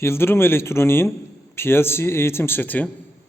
Yıldırım Elektronik'in PLC eğitim seti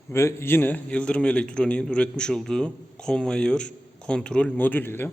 ve yine Yıldırım Elektronik'in üretmiş olduğu konveyör kontrol modül ile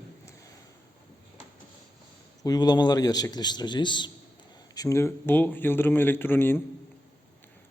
uygulamalar gerçekleştireceğiz. Şimdi bu Yıldırım Elektronik'in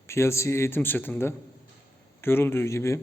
PLC eğitim setinde görüldüğü gibi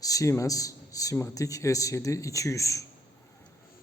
Siemens Simatic S7 200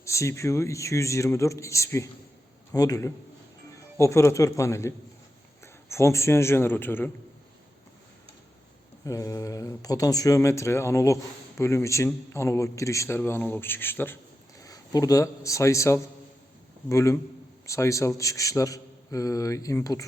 CPU 224 XP modülü, operatör paneli, fonksiyon jeneratörü, eee, potansiyometre, analog bölüm için analog girişler ve analog çıkışlar. Burada sayısal bölüm, sayısal çıkışlar, eee, input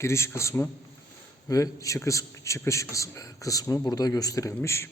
giriş kısmı ve çıkış çıkış kıs- kısmı burada gösterilmiş.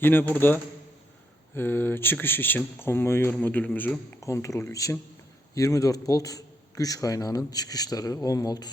Yine burada eee, çıkış için konveyör modülümüzün kontrolü için 24 volt güç kaynağının çıkışları, 10 volt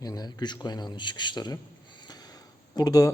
yine güç kaynağının çıkışları. Burada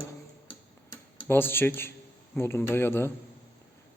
bas çek modunda ya da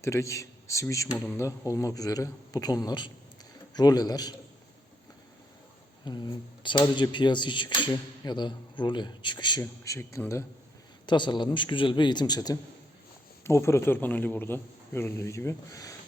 direkt switch modunda olmak üzere butonlar, roleler, Ee, sadece PLC çıkışı ya da role çıkışı şeklinde tasarlanmış güzel bir eğitim seti. Operatör paneli burada görüldüğü gibi.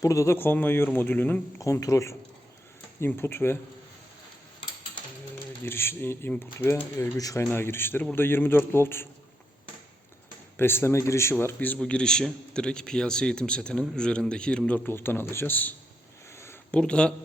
Burada da konveyör modülünün kontrol input ve giriş input ve e, güç kaynağı girişleri. Burada 24 volt besleme girişi var. Biz bu girişi direkt PLC eğitim setinin üzerindeki 24 volttan alacağız. Burada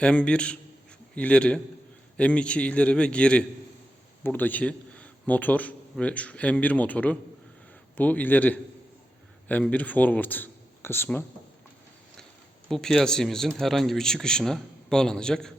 M1 ileri, M2 ileri ve geri buradaki motor ve şu M1 motoru bu ileri M1 forward kısmı. Bu PLC'mizin herhangi bir çıkışına bağlanacak.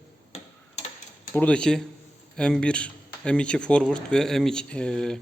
Buradaki M1, M2 forward ve M2 e,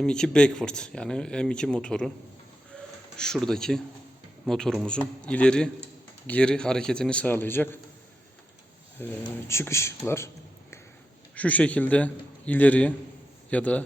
M2 backward yani M2 motoru şuradaki motorumuzun ileri geri hareketini sağlayacak e, çıkışlar. Şu şekilde ileri ya da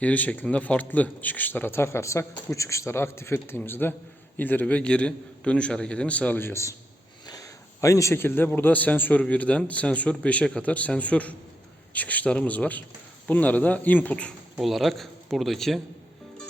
geri şeklinde farklı çıkışlara takarsak bu çıkışları aktif ettiğimizde ileri ve geri dönüş hareketini sağlayacağız. Aynı şekilde burada sensör 1'den sensör 5'e kadar sensör çıkışlarımız var. Bunları da input olarak buradaki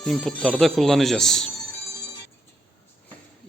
inputlarda kullanacağız.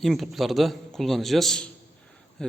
Inputlarda kullanacağız. Ee,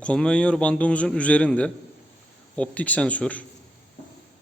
konveyör bandımızın üzerinde optik sensör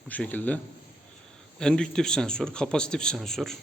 bu şekilde endüktif sensör, kapasitif sensör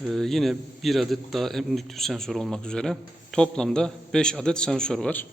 ee, yine bir adet daha endüktif sensör olmak üzere toplamda 5 adet sensör var.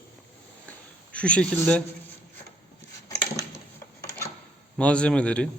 Şu şekilde malzemeleri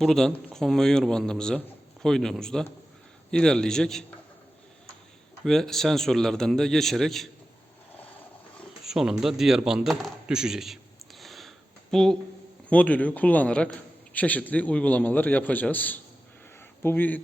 buradan konveyör bandımıza koyduğumuzda ilerleyecek ve sensörlerden de geçerek sonunda diğer banda düşecek. Bu modülü kullanarak çeşitli uygulamalar yapacağız. Bu bir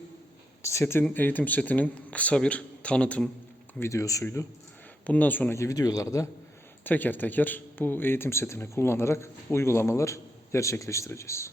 setin eğitim setinin kısa bir tanıtım videosuydu. Bundan sonraki videolarda teker teker bu eğitim setini kullanarak uygulamalar gerçekleştireceğiz.